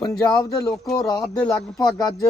ਪੰਜਾਬ ਦੇ ਲੋਕੋ, ਰਾਤ ਦੇ ਲਗਭਗ ਅੱਜ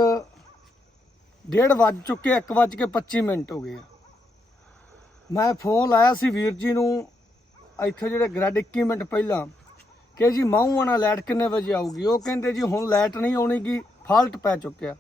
1:30 ਵੱਜ ਚੁੱਕੇ 1 ਵੱਜ ਕੇ 25 ਮਿੰਟ ਹੋ ਗਏ ਮੈਂ ਫੋਨ ਲਾਇਆ ਸੀ ਵੀਰ ਜੀ ਨੂੰ, ਇੱਥੇ ਜਿਹੜੇ ਗ੍ਰੈਡ 21 ਮਿੰਟ ਪਹਿਲਾਂ, ਕਿ ਜੀ ਮਾਹੂਆਣਾ ਲਾਈਟ ਕਿੰਨੇ ਵਜੇ ਆਊਗੀ? ਉਹ ਕਹਿੰਦੇ ਜੀ ਹੁਣ ਲਾਈਟ ਨਹੀਂ ਆਉਣੀਗੀ, ਫਾਲਟ ਪੈ ਚੁੱਕਿਆ।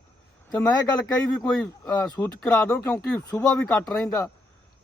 ਤੇ ਮੈਂ ਇਹ ਗੱਲ ਕਹੀ ਵੀ ਕੋਈ ਸੂਤ ਕਰਾ ਦਿਓ, ਕਿਉਂਕਿ ਸਵੇਰ ਵੀ ਕੱਟ ਰਹਿੰਦਾ।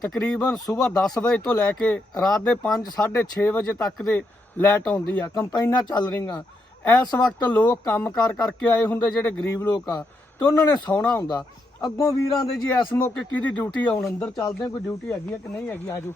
ਤਕਰੀਬਨ ਸਵੇਰ 10 ਵਜੇ ਤੋਂ ਲੈ ਕੇ ਰਾਤ ਦੇ 5 6:30 ਵਜੇ ਤੱਕ ਦੇ ਲਾਈਟ ਆਉਂਦੀ ਆ। ਕੰਪਾਈਨਾਂ ਚੱਲ ਰਹੀਆਂ। ਇਸ ਵਕਤ ਲੋਕ ਕੰਮਕਾਰ ਕਰਕੇ ਆਏ ਹੁੰਦੇ ਜਿਹੜੇ ਗਰੀਬ ਲੋਕ ਆ, ਤੇ ਉਹਨਾਂ ਨੇ ਸੌਣਾ ਹੁੰਦਾ। ਅੱਗੋਂ ਵੀਰਾਂ ਦੇ ਜੀ ਇਸ ਮੌਕੇ ਕਿਹਦੀ ਡਿਊਟੀ ਆ? ਹੁਣ ਅੰਦਰ ਚੱਲਦੇ ਕੋਈ ਡਿਊਟੀ ਹੈਗੀ ਆ ਕਿ ਨਹੀਂ ਹੈਗੀ? ਆਜੋ।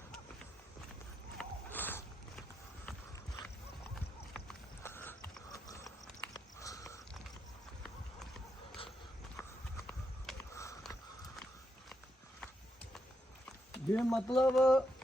ਜੇ ਮਤਲਬ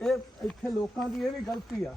ਇਹ ਇੱਥੇ ਲੋਕਾਂ ਦੀ ਇਹ ਵੀ ਗਲਤੀ ਆ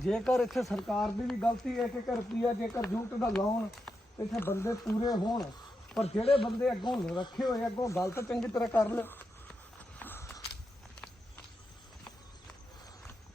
ਜੇਕਰ ਇੱਥੇ ਸਰਕਾਰ ਦੀ ਵੀ ਗਲਤੀ ਹੈ ਕਿ ਕਰਦੀ ਆ ਜੇਕਰ ਜੂਟ ਦਾ ਲਾਉਣ, ਇੱਥੇ ਬੰਦੇ ਪੂਰੇ ਹੋਣ, ਪਰ ਜਿਹੜੇ ਬੰਦੇ ਅੱਗੋਂ ਰੱਖੇ ਹੋਏ, ਅੱਗੋਂ ਗਲਤ ਚੰਗੀ ਤਰ੍ਹਾਂ ਕਰ ਲੈ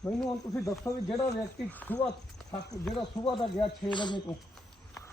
ਮੈਨੂੰ ਹੁਣ ਤੁਸੀਂ ਦੱਸੋ ਵੀ ਜਿਹੜਾ ਵਿਅਕਤੀ ਸੁਬਹ ਤੱਕ, ਜਿਹੜਾ ਸੁਬਹ ਦਾ ਗਿਆ 6 ਵਜੇ ਤੋਂ,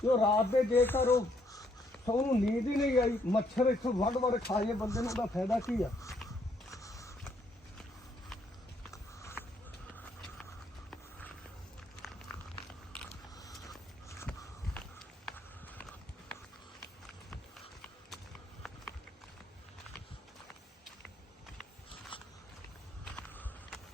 ਤੇ ਰਾਤ ਦੇ ਜੇਕਰ ਉਹ ਸੋ ਉਹਨੂੰ ਨੀਂਦ ਹੀ ਨਹੀਂ ਆਈ, ਮੱਛਰ ਇੱਥੋਂ ਵੱਡ ਵੱਡ ਖਾਏ, ਬੰਦੇ ਨੂੰ ਉਹਦਾ ਫਾਇਦਾ ਕੀ ਆ?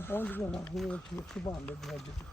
ਪਹੁੰਚ ਗਿਆ ਨਾ ਹੁਣ ਇੱਥੇ ਸੁਭਾਨ ਦੇ ਦਰਵਾਜ਼ੇ ਤੇ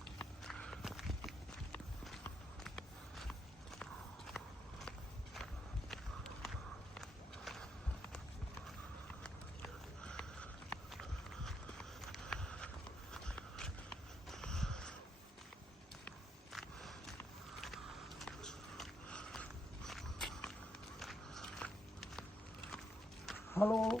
ਹੈਲੋ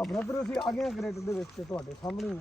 ਆ ਬ੍ਰਦਰ ਅਸੀਂ ਆ ਗਏ ਆ ਗ੍ਰਿਡ ਦੇ ਵਿੱਚ ਤੁਹਾਡੇ ਸਾਹਮਣੇ ਹੀ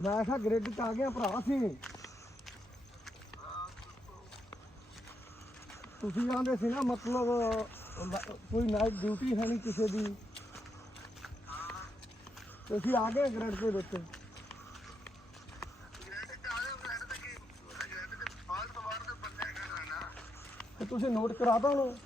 ਮੈਂ ਕਿਹਾ ਗ੍ਰਿਡ 'ਚ ਆ ਗਏ ਆ ਭਰਾ ਸੀ ਤੁਸੀਂ ਆਂਦੇ ਸੀ ਨਾ, ਮਤਲਬ ਲ- ਕੋਈ ਨਾਈਟ ਡਿਊਟੀ ਹੈ ਨਹੀਂ ਕਿਸੇ ਦੀ। ਤੇ ਅਸੀਂ ਆ ਗਏ ਗ੍ਰਿਡ ਦੇ ਵਿੱਚ। ਤੇ ਤੁਸੀਂ ਨੋਟ ਕਰਾ ਦੋ ਉਹਨੂੰ।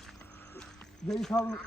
ਜਈ ਸਾਹਿਬ ਨੂੰ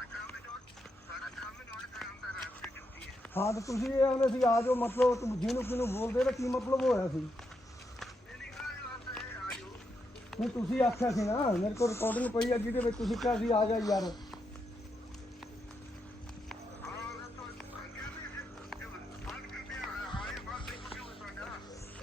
ਹਾਂ, ਤੇ ਤੁਸੀਂ ਇਹ ਆਉਂਦੇ ਸੀ, ਆ ਜਾਓ, ਮਤਲਬ ਤੁਮ ਜਿਹਨੂੰ ਕਿਹਨੂੰ ਬੋਲਦੇ ਤਾਂ ਕੀ ਮਤਲਬ ਹੋਇਆ ਸੀ? ਨਹੀਂ, ਤੁਸੀਂ ਆਖਿਆ ਸੀ ਨਾ, ਮੇਰੇ ਕੋਲ ਰਿਕਾਰਡਿੰਗ ਪਈ ਆ, ਜਿਹਦੇ ਵਿੱਚ ਤੁਸੀਂ ਕਿਹਾ ਸੀ, ਆ ਜਾ ਯਾਰ।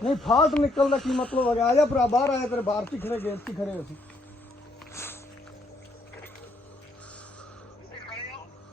ਨਹੀਂ, ਫਾਲਟ ਨਿਕਲ ਦਾ ਕੀ ਮਤਲਬ ਹੈਗਾ? ਆ ਜਾ ਭਰਾ, ਬਾਹਰ ਆਇਆ ਤੇਰੇ, ਬਾਹਰ ਚ ਖੜੇ, ਗੇਟ 'ਚ ਖੜੇ ਅਸੀਂ। ਸੀ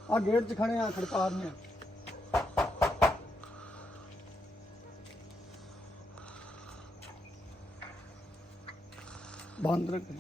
ਆ ਗੇਟ 'ਚ ਖੜੇ ਆ, ਖੜਕਾ ਨੇ ਆ ਬੰਦ ਰੱਖ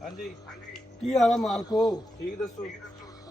ਹਾਂਜੀ ਕੀ ਹਾਲ ਆ ਮਾਲਕੋ ਠੀਕ ਦੱਸੋ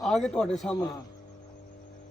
ਆ ਗਏ ਤੁਹਾਡੇ ਸਾਹਮਣੇ।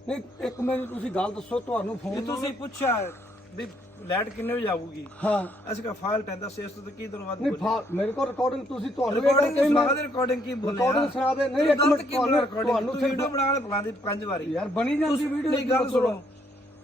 ਨਹੀਂ ਇੱਕ ਮੈਨੂੰ ਤੁਸੀਂ ਗੱਲ ਦੱਸੋ ਤੁਹਾਨੂੰ ਫੋਨ ਤੁਸੀਂ ਪੁੱਛਿਆ ਵੀ ਲਾਈਟ ਕਿੰਨੇ ਵਜੇ ਆਊਗੀ? ਹਾਂ। ਅਸੀਂ ਕਹਾ ਫਾਲਟ ਹੈ ਦੱਸ ਇਸ ਤੋਂ ਤਾਂ ਕੀ ਦਿਨ ਬਾਅਦ ਨਹੀਂ ਫਾ- ਮੇਰੇ ਕੋਲ ਰਿਕਾਰਡਿੰਗ ਤੁਸੀਂ ਤੁਹਾਨੂੰ ਇਹ ਰਿਕਾਰਡਿੰਗ ਕਰਕੇ ਸੁਣਾ ਮੈਂ- ਦੇ ਰਿਕਾਰਡਿੰਗ ਕੀ ਬੋਲਿਆ? ਰਿਕਾਰਡਿੰਗ ਸੁਣਾ ਦੇ। ਨਹੀਂ ਇੱਕ ਗਲਤ ਮਿੰਟ ਕੀ ਬੋਲਿਆ ਤੁਹਾਨੂੰ ਰਿਕਾਰਡਿੰਗ ਤੁਹਾਨੂੰ ਵੀਡੀਓ ਬਣਾ ਲੈ ਬੁਲਾਉਂਦੇ ਪੰਜ ਵਾਰੀ। ਯਾਰ ਬਣੀ ਜਾਂਦੀ ਵੀਡੀਓ ਨਹੀਂ ਗੱਲ ਸੁਣੋ।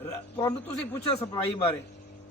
ਰ- ਤੁਹਾਨੂੰ ਤੁਸੀਂ ਪੁੱਛਿਆ ਸਪਲਾਈ ਬਾਰੇ।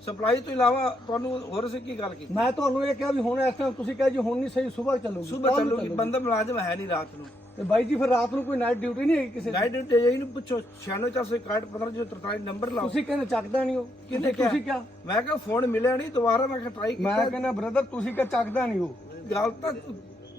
ਸਪਲਾਈ ਤੋਂ ਇਲਾਵਾ ਤੁਹਾਨੂੰ ਹੋਰ ਅਸੀਂ ਕੀ ਗੱਲ ਕੀਤੀ? ਮੈਂ ਤੁਹਾਨੂੰ ਇਹ ਕਿਹਾ ਵੀ ਹੁਣ ਇਸ ਟਾਈਮ ਤੁਸੀਂ ਕਿਹਾ ਜੀ ਹੁਣ ਨਹੀਂ ਸਹੀ ਸਵੇਰ ਚੱਲੂਗੀ। ਸਵੇਰ ਕੱਲ੍ਹ ਨੂੰ ਚੱਲੂਗੀ। ਬੰਦਾ ਮੁਲਾਜ਼ਮ ਹੈ ਨਹੀਂ ਰਾਤ ਨੂੰ। ਤੇ ਬਾਈ ਜੀ ਫਿਰ ਰਾਤ ਨੂੰ ਕੋਈ ਨਾਈਟ ਡਿਊਟੀ ਨਹੀਂ ਹੈਗੀ ਕਿਸੇ ਦੀ? ਲਾਈਟ ਡਿਊਟੀ ਨੂੰ ਪੁੱਛੋ 96461 15043 ਨੰਬਰ ਲਾਓ। ਤੁਸੀਂ ਕਹਿੰਦੇ ਚੱਕਦਾ ਨਹੀਂ ਉਹ। ਕਿਹਨੇ ਤੁਸੀਂ- ਤੁਸੀਂ ਕਿਹਾ? ਮੈਂ ਕਿਹਾ ਫੋਨ ਮਿਲਿਆ ਨਹੀਂ ਦੁਬਾਰਾ ਮੈਂ ਕਿਹਾ ਟਰਾਈ ਮੈਂ ਕੀਤਾ ਕਹਿੰਦਾ ਬ੍ਰਦਰ ਤੁਸੀਂ ਕਿਹਾ ਚੱਕਦਾ ਨਹੀਂ ਉਹ। ਗੱਲ ਤਾਂ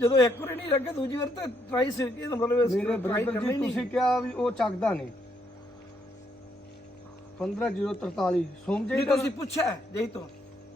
ਜਦੋਂ ਇੱਕ ਵਾਰੀ ਨਹੀਂ ਲੱਗੇ ਦੂਜੀ ਵਾਰ ਤਾਂ ਟਰਾਈ ਸੀ ਕਿ ਮਤਲਬ ਮੇਰੇ ਟਰਾਈ ਬ੍ਰਦਰ ਕਰਨੀ ਜੀ ਨਹੀਂ। ਤੁਸੀਂ ਕਿਹਾ ਵੀ ਉਹ ਚੱਕਦਾ ਨਹੀਂ। 15043 ਸੋਮ ਜੀ ਨਹੀਂ ਤੁਸੀਂ ਪੁੱਛਿਆ ਜਈ ਤੋਂ।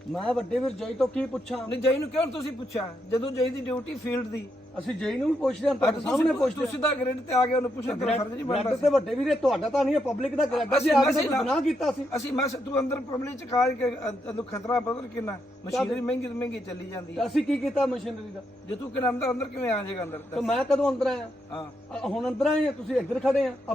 ਮੈਂ ਵੱਡੇ ਵੀਰ ਜਈ ਤੋਂ ਕੀ ਪੁੱਛਾਂ? ਨਹੀਂ ਜਈ ਨੂੰ ਕਿਉਂ ਤੁਸੀਂ ਪੁੱਛਿਆ? ਜਦੋਂ ਜਈ ਦੀ ਡਿਊਟੀ ਫੀਲਡ ਦੀ। ਅਸੀਂ ਜੇਈ ਨੂੰ ਵੀ ਪੁੱਛਦੇ ਹਾਂ ਤੁਹਾਡੇ ਸਾਹਮਣੇ ਪੁੱਛਦੇ ਤੁਸੀਂ ਸਿੱਧਾ ਗ੍ਰਿਡ ਤੇ ਆ ਗਏ ਉਹਨੂੰ ਪੁੱਛਣ ਤੇਰਾ ਫਰਜ਼ ਨਹੀਂ ਬਣਦਾ ਗ੍ਰੈਡ ਤੇ ਵੱਡੇ ਵੀਰੇ ਤੁਹਾਡਾ ਤਾਂ ਨਹੀਂ ਹੈ ਪਬਲਿਕ ਦਾ ਗ੍ਰੈਡ ਅਸੀਂ ਆ ਕੇ ਤਾਂ ਗੁਨਾਹ ਕੀਤਾ ਸੀ। ਅਸੀਂ ਮੈਂ ਤੂੰ ਅੰਦਰ ਪਬਲਿਕ ਚ ਕਾਜ ਕੇ ਤੈਨੂੰ ਖਤਰਾ ਪਤਾ ਕਿੰਨਾ? ਮਸ਼ੀਨਰੀ ਮਹਿੰਗੀ ਤੋਂ ਮਹਿੰਗੀ ਚੱਲੀ ਜਾਂਦੀ ਹੈ। ਤੇ ਅਸੀਂ ਕੀ ਕੀਤਾ ਮਸ਼ੀਨਰੀ ਦਾ? ਜੇ ਤੂੰ ਕਿਨ ਅੰਦਰ ਅੰਦਰ ਕਿਵੇਂ ਆ ਜਾਏਗਾ ਅੰਦਰ? ਤੇ ਮੈਂ ਕਦੋਂ ਅੰਦਰ ਆਇਆ? ਹਾਂ। ਹੁਣ ਅੰਦਰ ਆਏ ਆ ਤੁਸੀਂ ਇੱਧਰ ਖੜੇ ਆ ਆ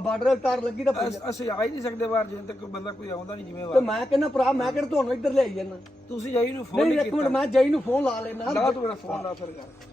ਬਾਰਡਰ ਤਾਰ ਲੱਗੀ ਤਾਂ। ਅਸ- ਆ ਹੀ ਨਹੀਂ ਸਕਦੇ ਬਾਹਰ ਜਿੰਨ ਤੱਕ ਕੋਈ ਬੰਦਾ ਕੋਈ ਆਉਂਦਾ ਨਹੀਂ ਤੇ ਜ਼ਿੰਮੇਵਾਰ ਮੈਂ ਕਹਿੰਦਾ ਭਰਾ ਮੈਂ ਕਿਹੜਾ ਤੁਹਾਨੂੰ ਇੱਧਰ ਲਿਆਈ ਜਾਂਦਾ ਤੁਸੀਂ ਜਾਈ ਨੂੰ ਫੋਨ ਨਹੀਂ ਨਹੀਂ ਇੱਕ ਮਿੰਟ ਮੈਂ ਜਈ ਨੂੰ ਫੋਨ ਲਾ ਲੈਣਾ ਲਾ ਤੂੰ ਮੇਰਾ ਫੋਨ ਲਾ ਫਿਰ ਕਰ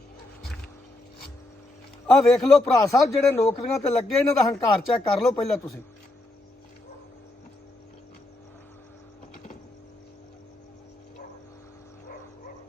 ਆ ਵੇਖ ਲਓ ਭਰਾ ਸਾਹਿਬ, ਜਿਹੜੇ ਨੌਕਰੀਆਂ ਤੇ ਲੱਗੇ, ਇਹਨਾਂ ਦਾ ਹੰਕਾਰ ਚੈੱਕ ਕਰ ਲਓ ਪਹਿਲਾਂ ਤੁਸੀਂ।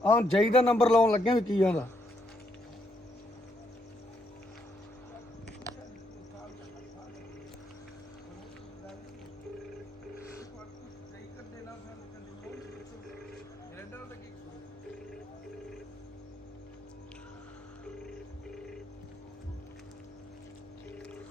ਆ ਜਈ ਦਾ ਨੰਬਰ ਲਾਉਣ ਲੱਗਿਆ ਵੀ ਕੀ ਆਂਦਾ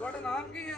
ਤੁਹਾਡਾ ਨਾਮ ਕੀ ਹੈ?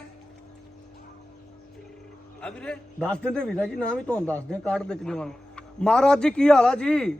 ਆ ਵੀਰੇ? ਦੱਸ ਦਿੰਦੇ ਵੀਰਾ ਜੀ, ਨਾਮ ਹੀ ਤੁਹਾਨੂੰ ਦੱਸਦੇ ਆ ਕਾਰਡ ਦੇ ਕੇ ਦੇਵਾਂਗੇ ਮਹਾਰਾਜ ਜੀ, ਕੀ ਹਾਲ ਆ ਜੀ?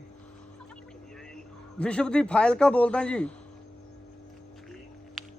ਵਿਸ਼ਵਦੀਪ ਫਾਈਲ ਕਾ ਬੋਲਦਾ ਜੀ।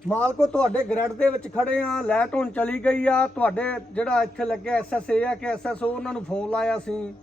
ਮਾਲਕੋ, ਤੁਹਾਡੇ ਗ੍ਰੈਡ ਦੇ ਵਿੱਚ ਖੜੇ ਆ ਲੈਟ ਹੁਣ ਚਲੀ ਗਈ ਆ, ਤੁਹਾਡੇ ਜਿਹੜਾ ਇੱਥੇ ਲੱਗਿਆ ਐਸਐਸਏ ਆ ਕਿ ਐਸਐਸਓ ਉਹਨਾਂ ਨੂੰ ਫੋਨ ਲਾਇਆ ਸੀ।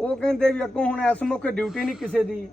ਉਹ ਕਹਿੰਦੇ ਵੀ ਅੱਗੋਂ ਹੁਣ ਇਸ ਮੌਕੇ ਡਿਊਟੀ ਨਹੀਂ ਕਿਸੇ ਦੀ।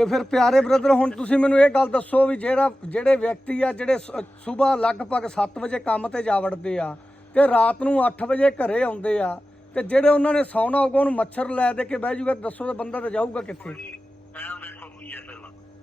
ਤੇ ਫਿਰ ਪਿਆਰੇ ਬ੍ਰਦਰ ਹੁਣ ਤੁਸੀਂ ਮੈਨੂੰ ਇਹ ਗੱਲ ਦੱਸੋ ਵੀ ਜਿਹੜਾ ਜਿਹੜੇ ਵਿਅਕਤੀ ਆ ਜਿਹੜੇ ਸਵੇਰ ਲਗਭਗ 7 ਵਜੇ ਕੰਮ ਤੇ ਜਾ ਵੜਦੇ ਆ ਤੇ ਰਾਤ ਨੂੰ 8 ਵਜੇ ਘਰੇ ਆਉਂਦੇ ਆ ਤੇ ਜਿਹੜੇ ਉਹਨਾਂ ਨੇ ਸੌਣਾ ਹੋਊਗਾ ਉਹਨੂੰ ਮੱਛਰ ਲੈ ਦੇ ਕੇ ਬਹਿ ਜਾਊਗਾ ਦੱਸੋ ਤੇ ਬੰਦਾ ਤਾਂ ਜਾਊਗਾ ਕਿੱਥੇ?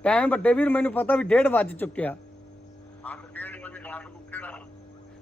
ਟਾਈਮ ਵੱਡੇ ਵੀਰ ਮੈਨੂੰ ਪਤਾ ਵੀ 1:30 ਵੱਜ ਚੁੱਕਿਆ।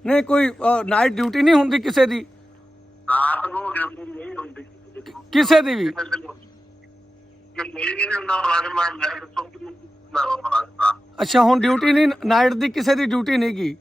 ਨਹੀਂ ਕੋਈ ਨਾਈਟ ਡਿਊਟੀ ਨਹੀਂ ਹੁੰਦੀ ਕਿਸੇ ਦੀ? ਰਾਤ ਨੂੰ ਡਿਊਟੀ ਨਹੀਂ ਹੁੰਦੀ ਕਿਸੇ ਦੀ। ਵੀ? ਮੈਂ ਮੈਂ ਦੱਸੋ ਕਿ ਮੈਂ ਅੱਛਾ ਹੁਣ ਡਿਊਟੀ ਨਹੀਂ ਨਾਈਟ ਦੀ ਕਿਸੇ ਦੀ ਡਿਊਟੀ ਨਹੀਂ ਗਈ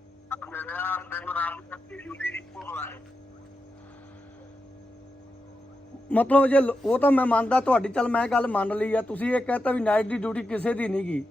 ਮੇਰਾ ਦਿਨ ਰਾਤ ਤੱਕ ਦੀ ਡਿਊਟੀ ਇੱਕੋ ਮੁਲਾਜ਼ਮ ਮਤਲਬ ਜੇ ਲ- ਉਹ ਤਾਂ ਮੈਂ ਮੰਨਦਾ ਤੁਹਾਡੀ ਚੱਲ ਮੈਂ ਗੱਲ ਮੰਨ ਲਈ ਆ ਤੁਸੀਂ ਇਹ ਕਹਤਾ ਵੀ ਨਾਈਟ ਦੀ ਡਿਊਟੀ ਕਿਸੇ ਦੀ ਨਹੀਂ ਗਈ ਇਹ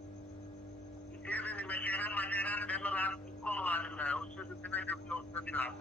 ਵੀ ਮੈਂ ਜਿਹੜਾ ਮੈਂ ਜਿਹੜਾ ਦਿਨ ਰਾਤ ਇੱਕੋ ਮੁਲਾਜ਼ਮ ਹੈ ਉਸੇ ਦਿਨ ਦੀ ਡਿਊਟੀ ਉਸੇ ਦੀ ਰਾਤ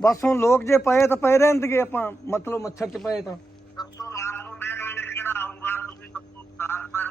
ਬਸ ਹੁਣ ਲੋਕ ਜੇ ਪਏ ਤਾਂ ਪਏ ਰਹਿਣਗੇ ਆਪਾਂ ਮਤਲਬ ਮੱਛਰ ਚ ਪਏ ਤਾਂ।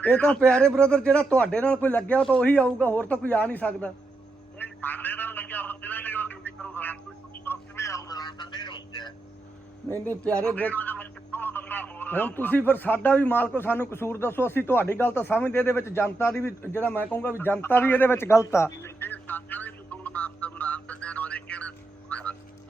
ਇਹ ਤਾਂ ਪਿਆਰੇ ਬ੍ਰਦਰ ਜਿਹੜਾ ਤੁਹਾਡੇ ਨਾਲ ਕੋਈ ਲੱਗਿਆ ਤਾਂ ਉਹੀ ਆਊਗਾ ਹੋਰ ਤਾਂ ਕੋਈ ਆ ਨਹੀਂ ਸਕਦਾ। ਨਹੀਂ, ਸਾਡੇ ਨਾਲ ਲੱਗਿਆ ਹੁੰਦੇ ਨੇ ਜੋ ਡਿਊਟੀ ਕਰੂਗਾ ਰਾਤ ਨੂੰ ਤੁਸੀਂ ਦੱਸੋ ਕਿਵੇਂ ਆਊਗਾ ਰਾਤ ਦਾ ਡੇਢ ਵਜੇ ਹੈ। ਨਹੀਂ ਨਹੀਂ ਪਿਆਰੇ ਬ੍ਰਦਰ ਹੁਣ ਤੁਸੀਂ ਫਿਰ ਸਾਡਾ ਵੀ ਮਾਲਕੋ ਸਾਨੂੰ ਕਸੂਰ ਦੱਸੋ ਅਸੀਂ ਤੁਹਾਡੀ ਗੱਲ ਤਾਂ ਸਮਝਦੇ ਇਹਦੇ ਵਿੱਚ ਜਨਤਾ ਦੀ ਵੀ ਜਿਹੜਾ ਮੈਂ ਕਹੂੰਗਾ ਵੀ ਜਨਤਾ ਵੀ ਇਹਦੇ ਵਿੱਚ ਗਲਤ ਆ।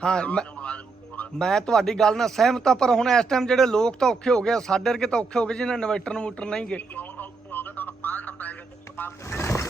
ਹਾਂ ਮੈਂ ਤੁਹਾਡੀ ਗੱਲ ਨਾਲ ਸਹਿਮਤ ਆ ਪਰ ਹੁਣ ਇਸ ਟਾਈਮ ਜਿਹੜੇ ਲੋਕ ਤਾਂ ਔਖੇ ਹੋ ਗਏ ਸਾਡੇ ਵਰਗੇ ਤਾਂ ਔਖੇ ਹੋ ਗਏ ਜਿਹਨਾਂ ਇਨਵਰਟਰ ਇਨਵਰਟਰ ਨਹੀਂ ਗਏ।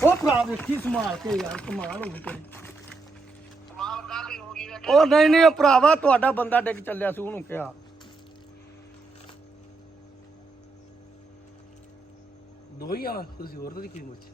ਉਹ ਭਰਾ ਵੇਖੀ ਸੰਭਾਲ ਕੇ ਯਾਰ, ਕਮਾਲ ਹੋ ਗਈ ਤੇਰੀ। ਉਹ ਨਹੀਂ ਨਹੀਂ, ਉਹ ਭਰਾਵਾ, ਤੁਹਾਡਾ ਬੰਦਾ ਡਿੱਗ ਚੱਲਿਆ ਸੀ, ਉਹਨੂੰ ਕਿਹਾ। ਦੋ ਹੀ ਆ, ਤੁਸੀਂ ਹੋਰ ਤਾਂ ਕੀ ਮੁੱਛ।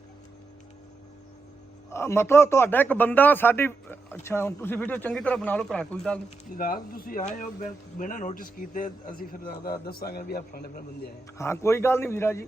ਮਤਲਬ ਤੁਹਾਡਾ ਇੱਕ ਬੰਦਾ ਸਾਡੀ ਅੱਛਾ ਹੁਣ ਤੁਸੀਂ ਵੀਡੀਓ ਚੰਗੀ ਤਰ੍ਹਾਂ ਬਣਾ ਲਓ ਭਰਾ ਕੋਈ ਗੱਲ ਨਹੀਂ। ਰਾਤ ਤੁਸੀਂ ਆਏ ਹੋ ਬਿਨ- ਬਿਨਾਂ ਨੋਟਿਸ ਕੀਤੇ ਅਸੀਂ ਫਿਰ ਜ਼ਿਆਦਾ ਦੱਸਾਂਗੇ ਵੀ ਆ ਫਲਾਣੇ ਫਲਾਣੇ ਬੰਦੇ ਆਏ ਆ। ਹਾਂ ਕੋਈ ਗੱਲ ਨਹੀਂ ਵੀਰਾ ਜੀ।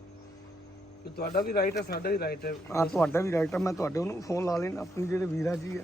ਤੇ ਤੁਹਾਡਾ ਵੀ ਰਾਈਟ ਹੈ ਸਾਡਾ ਵੀ ਰਾਈਟ ਹੈ। ਹਾਂ ਤੁਹਾਡਾ ਵੀ ਰਾਈਟ ਆ ਮੈਂ ਤੁਹਾਡੇ ਉਹਨੂੰ ਫੋਨ ਲਾ ਲੈਣਾ ਆਪਣੀ ਜਿਹੜੇ ਵੀਰਾ ਜੀ ਆ।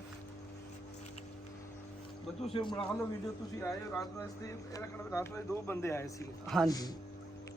ਬਸ ਤੁਸੀਂ ਬਣਾ ਲਓ ਵੀਡੀਓ ਤੁਸੀਂ ਆਏ ਹੋ ਰਾਤ ਵਾਸਤੇ ਇਹਦਾ ਕਹਿੰਦਾ ਰਾਤ ਵਾਸਤੇ ਦੋ ਬੰਦੇ ਆਏ ਸੀ। ਹਾਂਜੀ।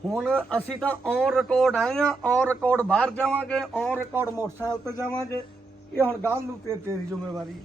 ਹੁਣ ਅਸੀਂ ਤਾਂ ਔਨ ਰਿਕਾਰਡ ਆਏ ਆ ਔਨ ਰਿਕਾਰਡ ਬਾਹਰ ਜਾਵਾਂਗੇ ਔਨ ਰਿਕਾਰਡ ਮੋਟਰਸਾਈਕਲ ਤੇ ਜਾਵਾਂਗੇ। ਇਹ ਹੁਣ ਗੱਲ ਨੂੰ ਤੇ ਤੇਰੀ ਜ਼ਿੰਮੇਵਾਰੀ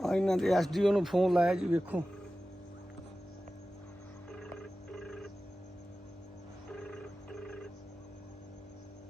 ਆ ਇਹਨਾਂ ਦੇ ਐਸਡੀਓ ਨੂੰ ਫੋਨ ਲਾਇਆ ਜੀ ਵੇਖੋ।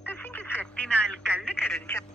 ਤੁਸੀਂ ਕਿਸ ਵਿਅਕਤੀ ਨਾਲ ਗੱਲ ਕਰਨ ਚਾਹ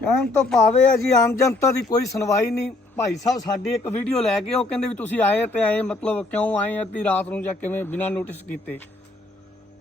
ਕਹਿਣ ਤੋਂ ਭਾਵੇਂ ਆ ਜੀ ਆਮ ਜਨਤਾ ਦੀ ਕੋਈ ਸੁਣਵਾਈ ਨਹੀਂ। ਭਾਈ ਸਾਹਿਬ ਸਾਡੀ ਇੱਕ ਵੀਡੀਓ ਲੈ ਕੇ ਉਹ ਕਹਿੰਦੇ ਵੀ ਤੁਸੀਂ ਆਏ ਤੇ ਆਏ ਮਤਲਬ ਕਿਉਂ ਆਏ ਅੱਧੀ ਰਾਤ ਨੂੰ ਜਾਂ ਕਿਵੇਂ ਬਿਨਾਂ ਨੋਟਿਸ ਕੀਤੇ।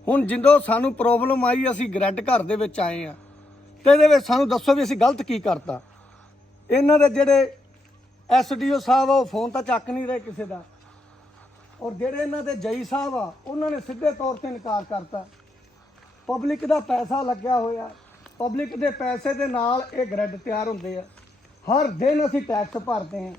ਹੁਣ ਜਿੰਦੋਂ ਸਾਨੂੰ ਪ੍ਰੋਬਲਮ ਆਈ ਅਸੀਂ ਗ੍ਰੈਡ ਘਰ ਦੇ ਵਿੱਚ ਆਏ ਆ। ਤੇ ਇਹਦੇ ਵਿੱਚ ਸਾਨੂੰ ਦੱਸੋ ਵੀ ਅਸੀਂ ਗਲਤ ਕੀ ਕਰਤਾ। ਇਹਨਾਂ ਦੇ ਜਿਹੜੇ ਐਸਡੀਓ ਸਾਹਿਬ ਆ, ਉਹ ਫੋਨ ਤਾਂ ਚੱਕ ਨਹੀਂ ਰਹੇ ਕਿਸੇ ਦਾ। ਔਰ ਜਿਹੜੇ ਇਹਨਾਂ ਦੇ ਜਈ ਸਾਹਿਬ ਆ, ਉਹਨਾਂ ਨੇ ਸਿੱਧੇ ਤੌਰ ਤੇ ਇਨਕਾਰ ਕਰਤਾ। ਪਬਲਿਕ ਦਾ ਪੈਸਾ ਲੱਗਿਆ ਹੋਇਆ। ਪਬਲਿਕ ਦੇ ਪੈਸੇ ਦੇ ਨਾਲ ਇਹ ਗ੍ਰਿਡ ਤਿਆਰ ਹੁੰਦੇ ਆ। ਹਰ ਦਿਨ ਅਸੀਂ ਟੈਕਸ ਭਰਦੇ ਹਾਂ।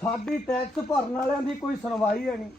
ਸਾਡੀ ਟੈਕਸ ਭਰਨ ਵਾਲਿਆਂ ਦੀ ਕੋਈ ਸੁਣਵਾਈ ਹੈ ਨਹੀਂ।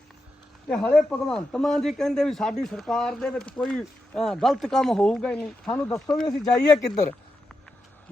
ਤੇ ਹਲੇ ਭਗਵੰਤ ਮਾਨ ਜੀ ਕਹਿੰਦੇ ਵੀ ਸਾਡੀ ਸਰਕਾਰ ਦੇ ਵਿੱਚ ਕੋਈ ਅਹ, ਗਲਤ ਕੰਮ ਹੋਊਗਾ ਹੀ ਨਹੀਂ। ਸਾਨੂੰ ਦੱਸੋ ਵੀ ਅਸੀਂ ਜਾਈਏ ਕਿੱਧਰ?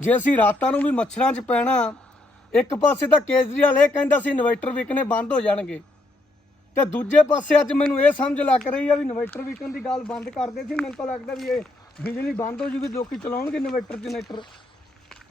ਜੇ ਅਸੀਂ ਰਾਤਾਂ ਨੂੰ ਵੀ ਮੱਛਰਾਂ 'ਚ ਪੈਣਾ ਇੱਕ ਪਾਸੇ ਤਾਂ ਕੇਜਰੀਵਾਲ ਇਹ ਕਹਿੰਦਾ ਸੀ ਇਨਵਰਟਰ ਵਿਕਣੇ ਬੰਦ ਹੋ ਜਾਣਗੇ। ਤੇ ਦੂਜੇ ਪਾਸੇ ਅੱਜ ਮੈਨੂੰ ਇਹ ਸਮਝ ਲੱਗ ਰਹੀ ਆ ਵੀ ਇਨਵਰਟਰ ਵਿਕਣ ਦੀ ਗੱਲ ਬੰਦ ਕਰਦੇ ਸੀ ਮੈਨੂੰ ਤਾਂ ਲੱਗਦਾ ਵੀ ਇਹ ਬਿਜਲੀ ਬੰਦ ਹੋ ਜੂਗੀ ਲੋਕੀ ਚਲਾਉਣਗੇ ਇਨਵਰਟਰ ਜਨਰੇਟਰ।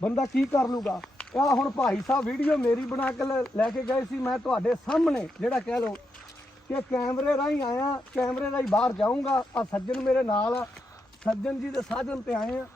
ਬੰਦਾ ਕੀ ਕਰ ਲੂਗਾ? ਆ ਹੁਣ ਭਾਈ ਸਾਹਿਬ ਵੀਡੀਓ ਮੇਰੀ ਬਣਾ ਕੇ ਲੈ- ਲੈ ਕੇ ਗਏ ਸੀ। ਮੈਂ ਤੁਹਾਡੇ ਸਾਹਮਣੇ ਜਿਹੜਾ ਕਹਿ ਲਓ ਕਿ ਕੈਮਰੇ ਰਾਹੀਂ ਆਇਆ, ਕੈਮਰੇ ਰਾਹੀਂ ਬਾਹਰ ਜਾਊਂਗਾ ਆ ਸੱਜਣ ਮੇਰੇ ਨਾਲ ਆ। ਸੱਜਣ ਜੀ ਦੇ ਸਾਧਨ ਤੇ ਆਏ ਆ।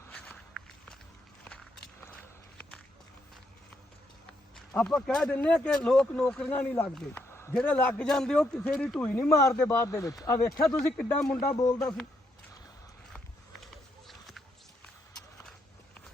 ਆਪਾਂ ਕਹਿ ਦਿੰਨੇ ਆ ਕਿ ਲੋਕ ਨੌਕਰੀਆਂ ਨਹੀਂ ਲੱਗਦੇ। ਜਿਹੜੇ ਲੱਗ ਜਾਂਦੇ, ਉਹ ਕਿਸੇ ਦੀ ਢੂਈ ਨਹੀਂ ਮਾਰਦੇ ਬਾਅਦ ਦੇ ਵਿੱਚ। ਆ ਵੇਖਿਆ ਤੁਸੀਂ ਕਿੱਡਾ ਮੁੰਡਾ ਬੋਲਦਾ ਸੀ?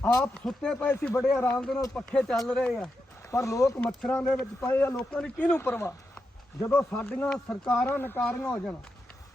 ਆਪ ਸੁੱਤੇ ਪਏ ਸੀ, ਬੜੇ ਆਰਾਮ ਦੇ ਨਾਲ ਪੱਖੇ ਚੱਲ ਰਹੇ ਆ। ਪਰ ਲੋਕ ਮੱਛਰਾਂ ਦੇ ਵਿੱਚ ਪਏ ਆ, ਲੋਕਾਂ ਦੀ ਕਿਹਨੂੰ ਪਰਵਾਹ? ਜਦੋਂ ਸਾਡੀਆਂ ਸਰਕਾਰਾਂ ਨਕਾਰੀਆਂ ਹੋ ਜਾਣ,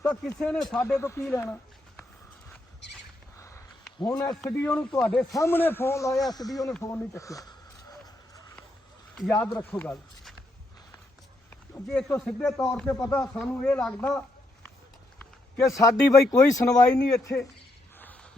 ਤਾਂ ਕਿਸੇ ਨੇ ਸਾਡੇ ਤੋਂ ਕੀ ਲੈਣਾ? ਹੁਣ ਐਸਡੀਓ ਨੂੰ ਤੁਹਾਡੇ ਸਾਹਮਣੇ ਫੋਨ ਲਾਇਆ ਐਸਡੀਓ ਨੇ ਫੋਨ ਨਹੀਂ ਚੱਕਿਆ। ਯਾਦ ਰੱਖੋ ਗੱਲ। ਕਿਉਂਕਿ ਇਹ ਤੋਂ ਸਿੱਧੇ ਤੌਰ ਤੇ ਪਤਾ ਸਾਨੂੰ ਇਹ ਲੱਗਦਾ ਕਿ ਸਾਡੀ ਬਈ ਕੋਈ ਸੁਣਵਾਈ ਨਹੀਂ ਇੱਥੇ।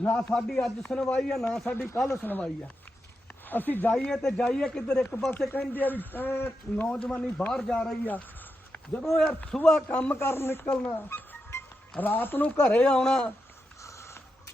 ਨਾ ਸਾਡੀ ਅੱਜ ਸੁਣਵਾਈ ਆ, ਨਾ ਸਾਡੀ ਕੱਲ ਸੁਣਵਾਈ ਆ। ਅਸੀਂ ਜਾਈਏ ਤੇ ਜਾਈਏ ਕਿੱਧਰ, ਇੱਕ ਪਾਸੇ ਕਹਿੰਦੇ ਆ ਵੀ ਨੌਜਵਾਨੀ ਬਾਹਰ ਜਾ ਰਹੀ ਆ। ਜਦੋਂ ਯਾਰ ਸਵੇਰ ਕੰਮ ਕਰਨ ਨਿਕਲਣਾ, ਰਾਤ ਨੂੰ ਘਰੇ ਆਉਣਾ,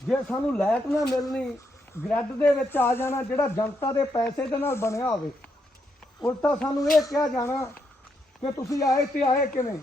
ਜੇ ਸਾਨੂੰ ਲਾਈਟ ਨਾ ਮਿਲਣੀ ਗ੍ਰਿਡ ਦੇ ਵਿੱਚ ਆ ਜਾਣਾ, ਜਿਹੜਾ ਜਨਤਾ ਦੇ ਪੈਸੇ ਦੇ ਨਾਲ ਬਣਿਆ ਹੋਵੇ, ਉਲਟਾ ਸਾਨੂੰ ਇਹ ਕਿਹਾ ਜਾਣਾ ਕਿ ਤੁਸੀਂ ਆਏ ਤੇ ਆਏ ਕਿਵੇਂ?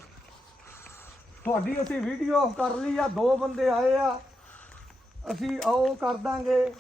ਤੁਹਾਡੀ ਅਸੀਂ ਵੀਡੀਓ ਕਰ ਲਈ ਆ, ਦੋ ਬੰਦੇ ਆਏ ਆ, ਅਸੀਂ ਉਹ ਕਰ ਦਾਂਗੇ।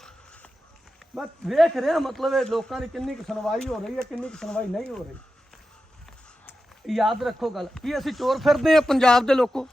ਮੈਂ ਵੇਖ ਰਿਹਾ ਮਤਲਬ ਇਹ ਲੋਕਾਂ ਦੀ ਕਿੰਨੀ ਕੁ ਸੁਣਵਾਈ ਹੋ ਰਹੀ ਹੈ, ਕਿੰਨੀ ਕੁ ਸੁਣਵਾਈ ਨਹੀਂ ਹੋ ਰਹੀ। ਯਾਦ ਰੱਖੋ ਗੱਲ ਕੀ ਅਸੀਂ ਚੋਰ ਫਿਰਦੇ ਆ ਪੰਜਾਬ ਦੇ ਲੋਕੋ।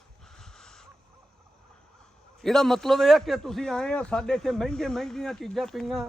ਇਹਦਾ ਮਤਲਬ ਇਹ ਆ ਕਿ ਤੁਸੀਂ ਆਏ ਆ, ਸਾਡੇ ਇੱਥੇ ਮਹਿੰਗੇ ਮਹਿੰਗੀਆਂ ਚੀਜ਼ਾਂ ਪਈਆਂ।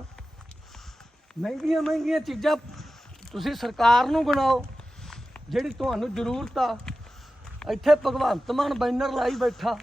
ਮਹਿੰਗੀਆਂ ਮਹਿੰਗੀਆਂ ਚੀਜ਼ਾਂ ਤੁਸੀਂ ਸਰਕਾਰ ਨੂੰ ਗਣਾਓ ਜਿਹੜੀ ਤੁਹਾਨੂੰ ਜ਼ਰੂਰਤ ਆ। ਇੱਥੇ ਭਗਵੰਤ ਮਾਨ ਬੈਨਰ ਲਾਈ ਬੈਠਾ।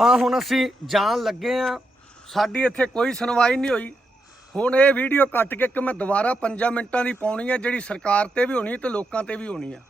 ਆ ਹੁਣ ਅਸੀਂ ਜਾਣ ਲੱਗੇ ਆ। ਸਾਡੀ ਇੱਥੇ ਕੋਈ ਸੁਣਵਾਈ ਨਹੀਂ ਹੋਈ। ਹੁਣ ਇਹ ਵੀਡੀਓ ਕੱਟ ਕੇ ਕਿ ਮੈਂ ਦੁਬਾਰਾ 5 ਮਿੰਟਾਂ ਦੀ ਪਾਉਣੀ ਆ, ਜਿਹੜੀ ਸਰਕਾਰ ਤੇ ਵੀ ਹੋਣੀ ਤੇ ਲੋਕਾਂ ਤੇ ਵੀ ਹੋਣੀ ਆ।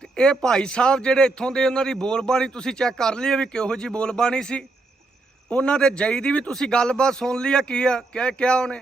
ਤੇ ਇਹ ਭਾਈ ਸਾਹਿਬ ਜਿਹੜੇ ਇੱਥੋਂ ਦੇ ਉਹਨਾਂ ਦੀ ਬੋਲਬਾਣੀ ਤੁਸੀਂ ਚੈੱਕ ਕਰ ਲਈ ਵੀ ਕਿਹੋ ਜੀ ਬੋਲਬਾਣੀ ਸੀ। ਉਹਨਾਂ ਦੇ ਜਈ ਦੀ ਵੀ ਤੁਸੀਂ ਗੱਲਬਾਤ ਸੁਣ ਲਈ ਆ, ਕੀ ਆ, ਕਿਆ ਕਿਆ ਉਹਨੇ।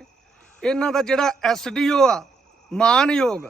ਇਹਨਾਂ ਦਾ ਜਿਹੜਾ ਐਸਡੀਓ ਆ, ਮਾਨਯੋਗ,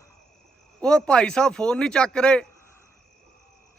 ਉਹ ਭਾਈ ਸਾਹਿਬ ਫੋਨ ਨਹੀਂ ਚੱਕ ਰਹੇ।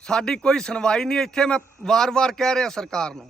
ਸਾਡੀ ਕੋਈ ਸੁਣਵਾਈ ਨਹੀਂ, ਇੱਥੇ ਮੈਂ ਵਾਰ-ਵਾਰ ਕਹਿ ਰਿਹਾ ਸਰਕਾਰ ਨੂੰ।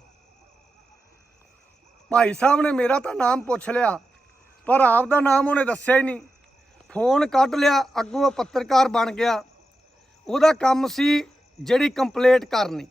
ਭਾਈ ਸਾਹਿਬ ਨੇ ਮੇਰਾ ਤਾਂ ਨਾਮ ਪੁੱਛ ਲਿਆ, ਪਰ ਆਪ ਦਾ ਨਾਮ ਉਹਨੇ ਦੱਸਿਆ ਹੀ ਨਹੀਂ। ਫੋਨ ਕੱਢ ਲਿਆ, ਅੱਗੋਂ ਉਹ ਪੱਤਰਕਾਰ ਬਣ ਗਿਆ। ਉਹਦਾ ਕੰਮ ਸੀ ਜਿਹੜੀ ਕੰਪਲੇਂਟ ਕਰਨੀ।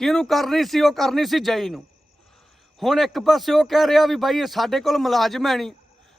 ਕਿਹਨੂੰ ਕਰਨੀ ਸੀ, ਉਹ ਕਰਨੀ ਸੀ ਜਈ ਨੂੰ। ਹੁਣ ਇੱਕ ਪਾਸੇ ਉਹ ਕਹਿ ਰਿਹਾ ਵੀ ਬਾਈ ਇਹ ਸਾਡੇ ਕੋਲ ਮੁਲਾਜ਼ਮ ਹੈ ਨਹੀਂ।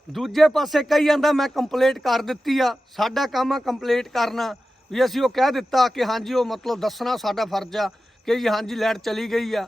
ਦੂਜੇ ਪਾਸੇ ਕਹੀ ਜਾਂਦਾ, ਮੈਂ ਕੰਪਲੇਂਟ ਕਰ ਦਿੱਤੀ ਆ, ਸਾਡਾ ਕੰਮ ਆ ਕੰਪਲੇਂਟ ਕਰਨਾ। ਵੀ ਅਸੀਂ ਉਹ ਕਹਿ ਦਿੱਤਾ ਕਿ ਹਾਂਜੀ, ਉਹ ਮਤਲਬ ਦੱਸਣਾ ਸਾਡਾ ਫਰਜ਼ ਆ ਕਿ ਜੀ ਹਾਂਜੀ, ਲਾਈਟ ਚਲੀ ਗਈ ਆ।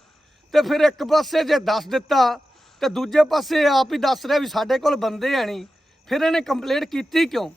ਤੇ ਫਿਰ ਇੱਕ ਪਾਸੇ ਜੇ ਦੱਸ ਦਿੱਤਾ, ਤੇ ਦੂਜੇ ਪਾਸੇ ਆਪ ਹੀ ਦੱਸ ਰਿਹਾ ਵੀ ਸਾਡੇ ਕੋਲ ਬੰਦੇ ਹੈ ਨਹੀਂ। ਫਿਰ ਇਹਨੇ ਕੰਪਲੇਂਟ ਕੀਤੀ ਕਿਉਂ?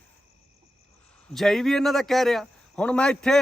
ਜਈ ਵੀ ਇਹਨਾਂ ਦਾ ਕਹਿ ਰਿਹਾ। ਹੁਣ ਮੈਂ ਇੱਥੇ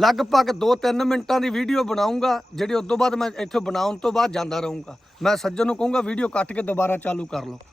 ਲਗਭਗ 2-3 ਮਿੰਟਾਂ ਦੀ ਵੀਡੀਓ ਬਣਾਉਂਗਾ, ਜਿਹੜੀ ਉਸ ਤੋਂ ਬਾਅਦ ਮੈਂ ਇੱਥੇ ਬਣਾਉਣ ਤੋਂ ਬਾਅਦ ਜਾਂਦਾ ਰਹੂੰਗਾ। ਮੈਂ ਸੱਜਣ ਨੂੰ ਕਹੂੰਗਾ, ਵੀਡੀਓ ਕੱਟ ਕੇ ਦੁਬਾਰਾ ਚਾਲੂ ਕਰ ਲਓ।